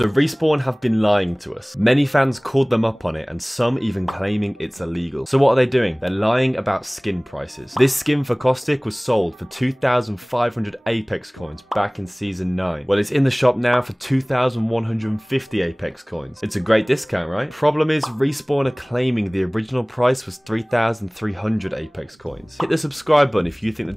So Respawn have been lying to us. Many fans called them up on it and some even claiming it's illegal. So what are they doing? They're lying about skin prices. This skin for Caustic was sold for 2,500 Apex coins back in season 9. Well, it's in the shop now for 2,150 Apex coins. It's a great discount, right? Problem is, Respawn are claiming the original price was 3,300 Apex coins. Hit the subscribe button if you think they've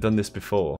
done this before.